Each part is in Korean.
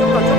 Chúc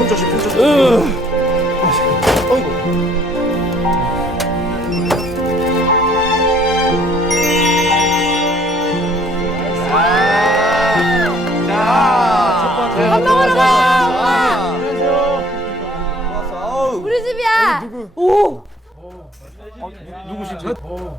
손 조심, 손 조심. 밥 먹으러 가. 우리 집이야. 오. 누구신지? 어,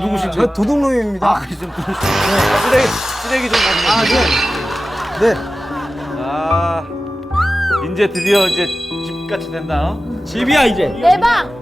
누구신지? 저 도둑놈입니다. 아, 좀 쓰레기, 쓰레기 좀 가지고. 네. 아, 이제 드디어 이제 집같이 된다. 어? 집이야 이제. 내 방.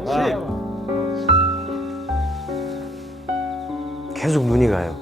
계속 눈이 가요.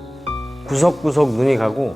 구석구석 눈이 가고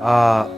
아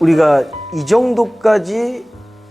우리가 이 정도까지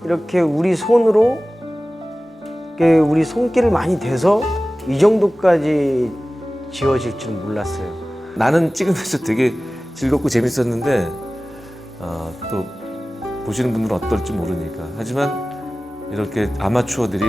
이렇게 우리 손으로 이렇게 우리 손길을 많이 대서 이 정도까지 지어질 줄 몰랐어요. 나는 찍으면서 되게 즐겁고 재밌었는데 어, 또 보시는 분들은 어떨지 모르니까 하지만 이렇게 아마추어들이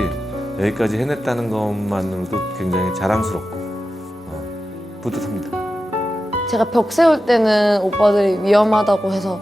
여기까지 해냈다는 것만으로도 굉장히 자랑스럽고 어, 뿌듯합니다. 제가 벽 세울 때는 오빠들이 위험하다고 해서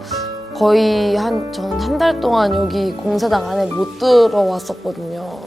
거의 한 저는 한 달 동안 여기 공사장 안에 못 들어왔었거든요.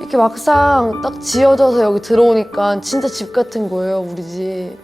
이렇게 막상 딱 지어져서 여기 들어오니까 진짜 집 같은 거예요, 우리 집.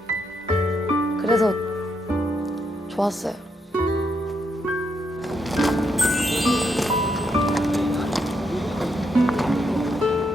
그래서 좋았어요.